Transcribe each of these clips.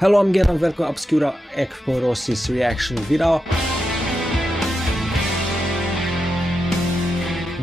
Hello, I'm Gerard Velko Obscura Ekpyrosis reaction video.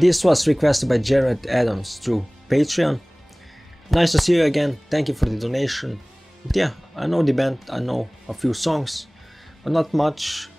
This was requested by Jared Adams through Patreon. Nice to see you again, thank you for the donation. Yeah, I know the band, I know a few songs, but not much.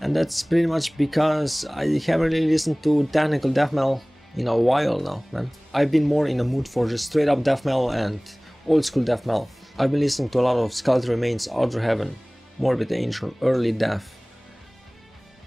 And that's pretty much because I haven't really listened to technical death metal in a while now, man. I've been more in a mood for just straight up death metal and old school death metal. I've been listening to a lot of Skeletal Remains, Outer Heaven, Morbid Angel, Early Death,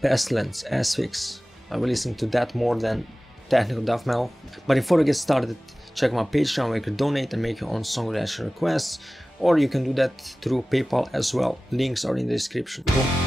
Pestilence, Asphyx. I've been listening to that more than technical death metal. But before I get started, check my Patreon where you can donate and make your own song requests, or you can do that through PayPal as well. Links are in the description. Boom.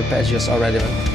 Arpeggios already, man.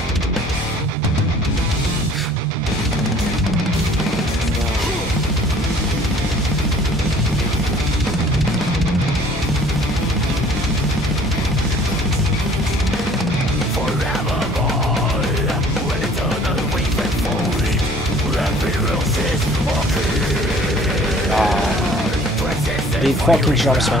Fucking drums, man.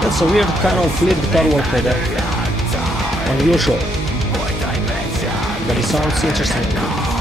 That's a weird kind of lead guitar work right. Unusual. But it sounds interesting.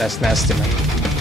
That's nasty, man.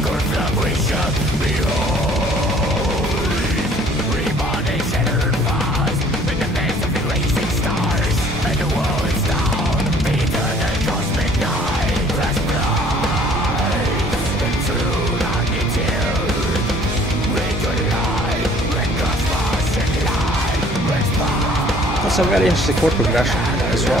A very interesting chord progression as well.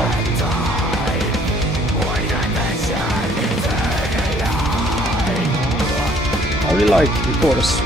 I really like the chorus.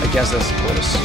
I guess that's the chorus.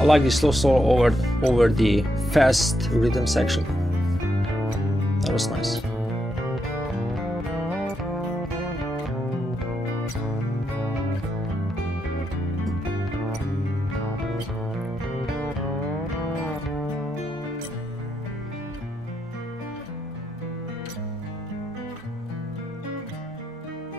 I like the slow solo over over the fast rhythm section. That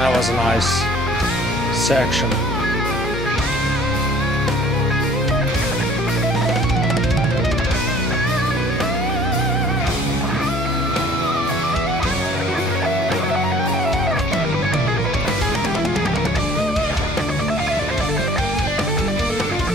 That was a nice section.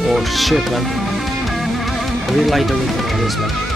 Oh shit man. I really like the rhythm of this man.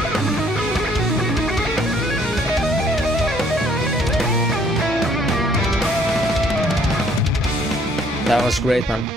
That was great, man.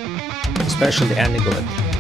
Especially the ending of it.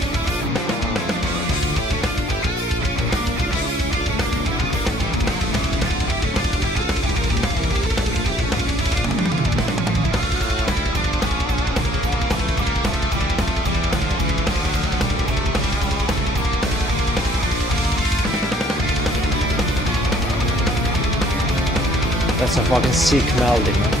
That's a fucking sick melody, man.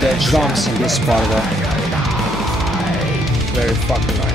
The drums in this part are very fucking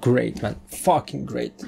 Great man, fucking great.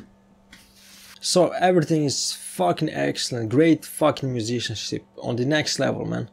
So everything is fucking excellent, great fucking musicianship on the next level man.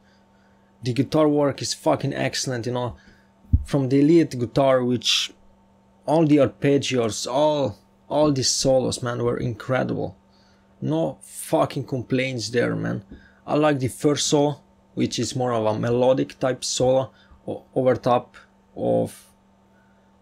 The guitar work is fucking excellent, you know, from the lead guitar which all the arpeggios, all all these solos man were incredible. No fucking complaints there man. I like the first solo, which is more of a melodic type solo over top of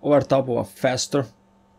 over top of a faster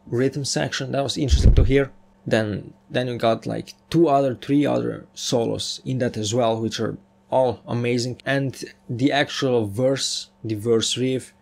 rhythm section. That was interesting to hear. Then then you got like two other three other solos in that as well which are all amazing. And the actual verse the verse riff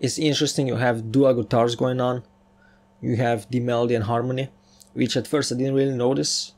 is interesting. You have dual guitars going on. You have the melody and harmony which at first i didn't really notice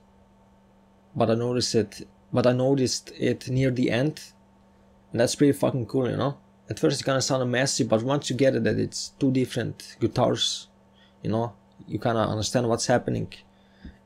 but i noticed it but i noticed it near the end. And that's pretty fucking cool you know? At first it's gonna sound messy but once you get it that it's two different guitars you know? You kind of understand what's happening.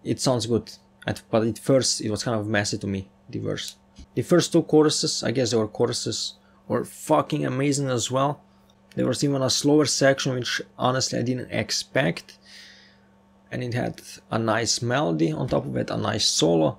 It sounds good. At, but at first it was kind of messy to me the verse. The first two choruses i guess they were choruses were fucking amazing as well. There was even a slower section which honestly i didn't expect. And it had a nice melody on top of it a nice solo.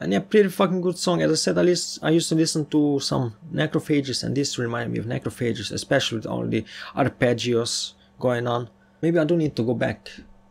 And yeah pretty fucking good song. As i said at least i used to listen to some Necrophagist and this reminded me of Necrophagist especially with all the arpeggios going on Maybe I do need to go back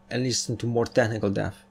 and listen to more Technical Death.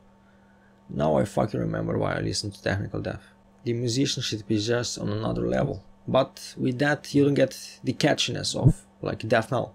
Now I fucking remember why I listened to Technical Death. The musicianship is just on another level. But with that you don't get the catchiness of like death metal.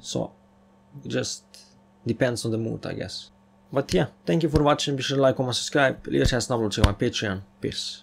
So it just depends on the mood I guess. But yeah, thank you for watching, be sure to like, comment, subscribe, leave a chance to check my Patreon. Peace.